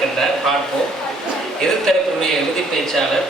இருக்கின்றார் பார்ப்போம் எதிர்த்தரப்பினுடைய இறுதி பேச்சாளர்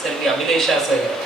செல்வி அபிலேஷா சேகர்.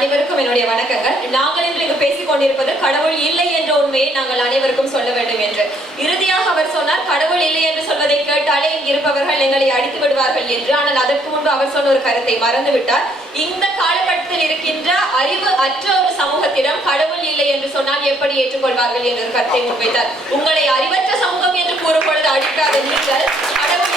அனைவருக்கும் என்னுடைய வணக்கங்கள். நாங்கள் இன்று இங்கு பேசிக் கொண்டிருப்பது கடவுள் இல்லை என்ற உண்மையை நாங்கள் அனைவருக்கும் சொல்ல வேண்டும் என்று. இறுதியாக அவர் சொன்னார் கடவுள் இல்லை என்று சொல்வதை கேட்டாலே இருப்பவர்கள் எங்களை அடித்து விடுவார்கள் என்று. ஆனால் அதற்கு முன்பு அவர் சொன்ன ஒரு கருத்தை மறந்துவிட்டார் இந்த காலகட்டத்தில் இருக்கின்ற அறிவு அற்ற ஒரு சமூகத்திடம் கடவுள் இல்லை என்று சொன்னால் எப்படி ஏற்றுக்கொள்வார்கள் என்ற கருத்தை முன்வைத்தார். உங்களை அறிவற்ற சமூக என்று கூறும் பொழுது அடிக்காத நீங்கள் கடவுள்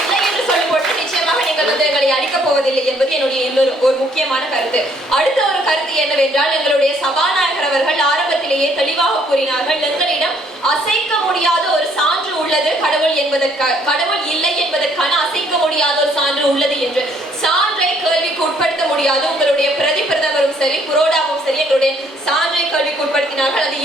இல்லை என்று சொல்லும் பொழுது நிச்சயமாக நீங்கள் வந்து எங்களை அழிக்கப் போவதில்லை என்பது என்னுடைய இன்னொரு ஒரு முக்கியமான கருத்து. அடுத்த ஒரு கருத்து என்னவென்றால் எங்களுடைய சபாநாயகர் அவர்கள் ஆரம்பத்திலேயே தெளிவாக கூறினார்கள் எங்களிடம் அசைக்க முடியாத ஒரு சான்று உள்ளது கடவுள் என்பதற்கு கடவுள் இல்லை என்பதற்கான அசைக்க முடியாத ஒரு சான்று உள்ளது என்று. சான்றை கேள்விக்கு உட்படுத்த முடியாது உங்களுடைய பிரதி பிரதமரும் சரி புரோடாவும் சரி எங்களுடைய சான்றை கேள்விக்கு உட்படுத்தினார்கள் அது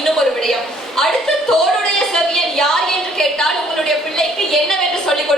இன்னும் ஒரு விடயம். அடுத்து தோளுடைய செவியன் யார் என்று கேட்டால் உங்களுடைய பிள்ளைக்கு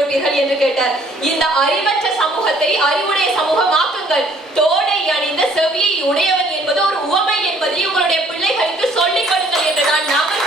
கொடுப்பீர்கள் என்று கேட்டார். இந்த அறிவற்ற சமூகத்தை அறிவுடைய சமூகமாக்குங்கள். தோடை அணிந்த செவியை உடையவன் என்பது ஒரு உவமை என்பதை உங்களுடைய பிள்ளைகளுக்கு சொல்லிக் கொடுங்கள் என்று நான் நாங்கள்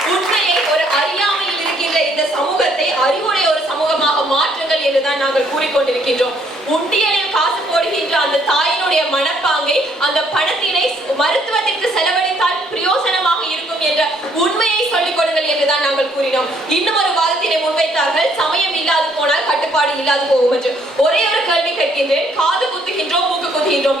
உண்மையை ஒரு அறியாமையில் இருக்கின்ற இந்த சமூகத்தை அறிவுடைய ஒரு சமூகமாக மாற்றுங்கள் என்றுதான் நாங்கள் கூறிக்கொண்டிருக்கின்றோம். உண்டியலில் காசு போடுகின்ற அந்த தாயினுடைய மனப்பாங்கை அந்த பணத்தினை மருத்துவத்திற்கு செலவழித்தால் பிரயோசனமாக இருக்கும் என்ற உண்மையை சொல்லிக் கொடுங்கள் என்றுதான் நாங்கள் கூறினோம். இன்னும் ஒரு வாதத்தினை முன்வைத்தார்கள் சமயம் இல்லாது போனால் கட்டுப்பாடு இல்லாது போகும் என்று ஒரே ஒரு கேள்வி கேட்கின்றேன். காது குத்துகின்றோம் மூக்கு குத்துகின்றோம்.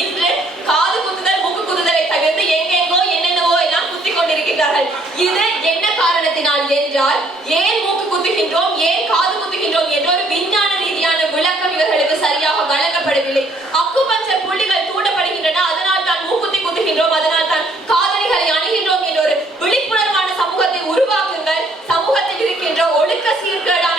இன்று காது குத்துதல் மூக்கு குத்துதலை தவிர்த்து எங்கெங்கோ என்னென்னவோ எல்லாம் குத்தி கொண்டிருக்கிறார்கள் இது என்ன காரணத்தினால் என்றால் ஏன் மூக்கு குத்துகின்றோம் ஏன் காது குத்துகின்றோம் என்ற ஒரு விஞ்ஞான ரீதியான விளக்கம் இவர்களுக்கு சரியாக வழங்கப்படவில்லை. அக்குபஞ்சர் புள்ளிகள் தூண்டப்படுகின்றன அதனால் தான் மூக்குத்தி குத்துகின்றோம் அதனால் தான் காதலிகளை அணுகின்றோம் என்ற ஒரு விழிப்புணர்வான சமூகத்தை உருவாக்குங்கள் சமூகத்தில் இருக்கின்ற ஒழுக்க சீர்கேடான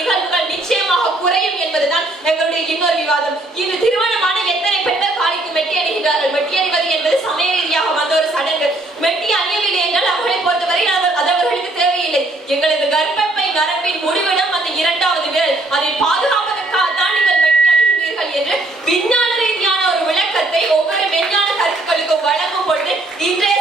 நிகழ்வுகள் நிச்சயமாக குறையும் என்பதுதான் எங்களுடைய இன்னொரு விவாதம். இன்று திருமணமான எத்தனை பெண்கள் காலிக்கு மெட்டி அணிகின்றார்கள் மெட்டி அணிவது என்பது சமய ரீதியாக வந்த ஒரு சடங்கு. மெட்டி அணியவில்லை என்றால் அவர்களை பொறுத்தவரை அது அவர்களுக்கு தேவையில்லை. எங்களது கர்ப்பப்பை நரம்பின் முடிவிடம் அந்த இரண்டாவது விரல். அதை பாதுகாப்பதற்காக தான் நீங்கள் மெட்டி அணிகின்றீர்கள் என்று விஞ்ஞான ரீதியான ஒரு விளக்கத்தை ஒவ்வொரு விஞ்ஞான கருத்துக்களுக்கும் வழங்கும் பொழுது இன்றைய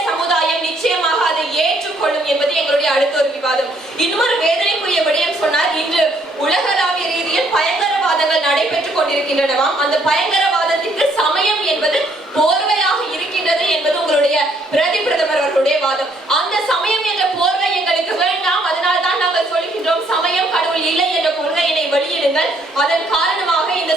சமுதாயம் நிச்சயமாக அதை ஏற்றுக்கொள்ளும் என்பது எங்களுடைய அடுத்த ஒரு விவாதம் இன்னொரு வேதனைக்குரிய விடயம் சொன்னார் இன்று உலகளாவிய ரீதியில் பயங்கரவாதங்கள் நடைபெற்றுக் கொண்டிருக்கின்றனவாம். அந்த பயங்கரவாதத்திற்கு சமயம் என்பது போர்வையாக இருக்கின்றது என்பது உங்களுடைய பிரதி பிரதமர் அவர்களுடைய வாதம். அந்த சமயம் என்ற போர்வை எங்களுக்கு வேண்டாம். அதனால் தான் நாங்கள் சொல்கின்றோம் சமயம் கடவுள் இல்லை என்ற கொள்கையினை வெளியிடுங்கள். அதன் காரணமாக இந்த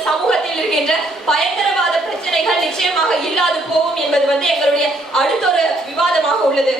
சமூகத்தில் இருக்கின்ற பயங்கரவாத பிரச்சனைகள் நிச்சயமாக இல்லாது போகும் என்பது வந்து எங்களுடைய அடுத்த ஒரு விவாதமாக உள்ளது.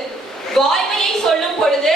வாய்மையை சொல்லும் பொழுது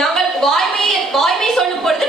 நாங்கள் வாய்மையை வாய்மை சொல்லும் பொழுது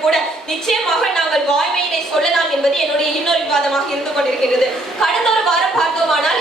கூட நிச்சயமாக நாங்கள் வாய்மையினை சொல்லலாம் என்பது என்னுடைய இன்னொரு விவாதமாக இருந்து கொண்டிருக்கின்றது கடந்த ஒரு வாரம் பார்த்தோமானால்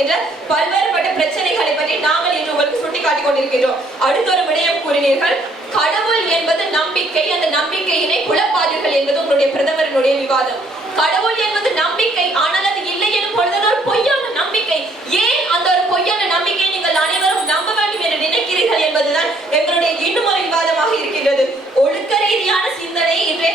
கொண்டிருக்கின்ற பல்வேறுபட்ட பிரச்சனைகளை பற்றி நாங்கள் இன்று உங்களுக்கு சுட்டிக்காட்டிக் கொண்டிருக்கின்றோம் அடுத்த ஒரு விடயம் கூறினீர்கள் கடவுள் என்பது நம்பிக்கை அந்த நம்பிக்கையினை குழப்பாதீர்கள் என்பது உங்களுடைய பிரதமரினுடைய விவாதம். கடவுள் என்பது நம்பிக்கை ஆனால் அது இல்லை எனும் பொழுது ஒரு பொய்யான நம்பிக்கை ஏன் அந்த ஒரு பொய்யான நம்பிக்கை நீங்கள் அனைவரும் நம்ப வேண்டும் என்று நினைக்கிறீர்கள் என்பதுதான் எங்களுடைய இன்னும் ஒரு விவாதமாக இருக்கின்றது ஒழுக்க ரீதியான சிந்தனை இன்றைய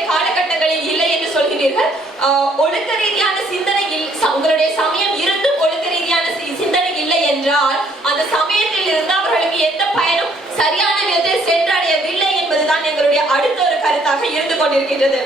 காலகட்டங்களில் இல்லை என்று சொல்கிறீர்கள் ஆஹ், ஒழுக்க ரீதியான சிந்தனை இல்- ச- உங்களுடைய சமயம் இருந்து ஒழுக்க ரீதியான சி- சிந்தனை இல்லை என்றால் அந்த சமயத்தில் இருந்து அவர்களுக்கு எந்த பயனும் சரியான விதத்தில் சென்றடையவில்லை என்பதுதான் எங்களுடைய அடுத்த ஒரு கருத்தாக இருந்து கொண்டிருக்கின்றது.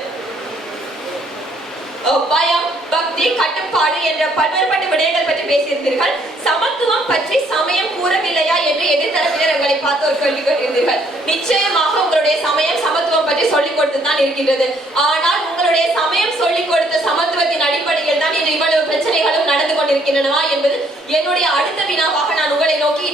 பயம் பக்தி கட்டுப்பாடு என்ற பல்வேறுபட்ட விடயங்கள் பற்றி பேசியிருந்தீர்கள். சமத்துவம் பற்றி சமயம் கூறவில்லையா என்று எதிர்த்தரப்பினர் உங்களை பார்த்து ஒரு கேள்வி கொண்டிருந்தீர்கள் நிச்சயமாக உங்களுடைய சமயம் சமத்துவம் பற்றி சொல்லிக் கொடுத்து தான் இருக்கின்றது. ஆனால் உங்களுடைய சமயம் சொல்லிக் கொடுத்த சமத்துவத்தின் அடிப்படையில் தான் இன்று இவ்வளவு பிரச்சனைகளும் நடந்து கொண்டிருக்கின்றனவா என்பது என்னுடைய அடுத்த வினாவாக நான் உங்களை நோக்கி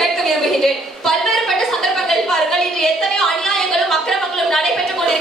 கேட்க விரும்புகின்றேன். பல்வேறுபட்ட சந்தர்ப்பங்களில் பாருங்கள் இன்று எத்தனை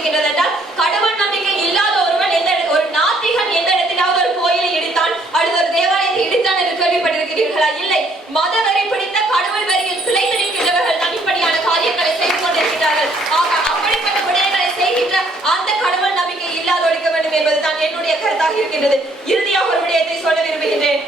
சொல்கிறது என்றால் கடவுள் நம்பிக்கை இல்லாத ஒருவன் எந்த ஒரு நாத்திகன் எந்த இடத்திலாவது ஒரு கோயிலை இடித்தான் அல்லது ஒரு தேவாலயத்தை இடித்தான் என்று கேள்விப்பட்டிருக்கிறீர்களா இல்லை. மத வரி பிடித்த கடவுள் வரியில் சிலைத்து நிற்கின்றவர்கள் தான் இப்படியான காரியங்களை செய்து கொண்டிருக்கிறார்கள். ஆக அப்படிப்பட்ட விடயங்களை செய்கின்ற அந்த கடவுள் நம்பிக்கை இல்லாத ஒழிக்க வேண்டும் என்பதுதான் என்னுடைய கருத்தாக இருக்கின்றது. இறுதியாக ஒரு விடயத்தை சொல்ல விரும்புகின்றேன்.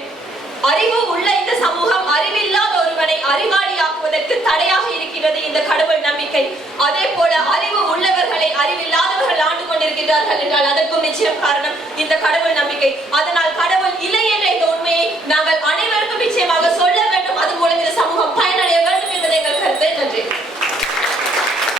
அறிவு உள்ளவர்களை அறிவில்லாதவர்கள் ஆண்டு கொண்டிருக்கிறார்கள் என்றால் அதற்கும் நிச்சயம் காரணம் இந்த கடவுள் நம்பிக்கை அதனால்